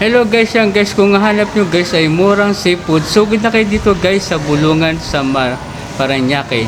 Hello guys, yan guys, kung hanap nyo guys ay murang seafood, sugod na kayo dito guys sa Bulungan sa Mar Paranaque.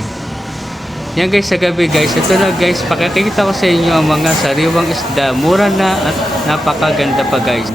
Yan guys, sa gabi guys, ito na guys, pakikita ko sa inyo ang mga sariwang isda, mura na at napakaganda pa guys.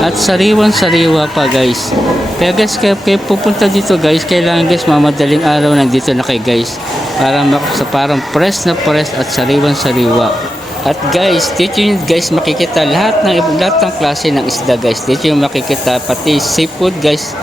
At sariwang sariwa pa guys. Kaya guys, kaya, kaya pupunta dito guys, kailangan guys mamadaling araw nandito na kayo guys. Para sa parang press na press at sariwang sariwa. At guys, dito yung guys makikita lahat ng lahat ng klase ng isda guys. Dito yung makikita pati seafood guys.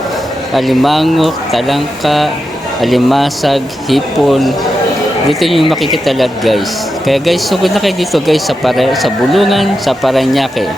Alimango, talangka, alimasag, hipon. Dito yung makikita lahat guys. Kaya guys, sugod na kayo dito guys sa para, sa Bulungan, sa Paranaque.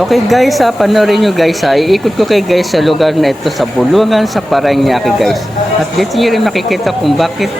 Okay guys, ha, panoorin nyo guys ha. Iikot ko kayo guys sa lugar na ito sa Bulungan, sa Paranaque guys. At dito nyo rin makikita kung bakit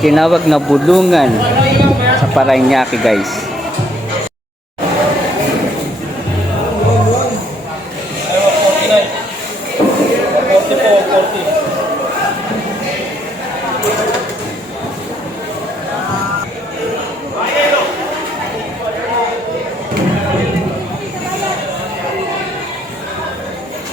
tinawag na Bulungan sa Paranaque guys.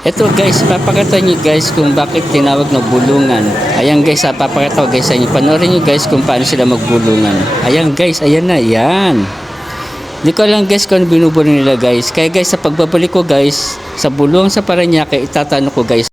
Ito guys, papakita nyo guys kung bakit tinawag na bulungan. Ayan guys, ha, papakita ko guys sa inyo. Panoorin nyo guys kung paano sila magbulungan. Ayan guys, ayan na, ayan. Di ko alam guys kung ano binubulong nila guys. Kaya guys, sa pagbabalik ko guys, sa bulong sa Paranaque, itatanong ko guys.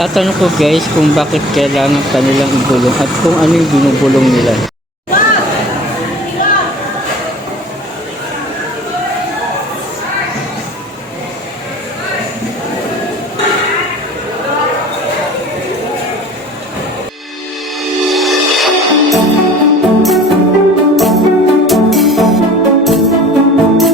Tatanong ko guys kung bakit kailangan kanilang ibulong at kung ano yung binubulong nila.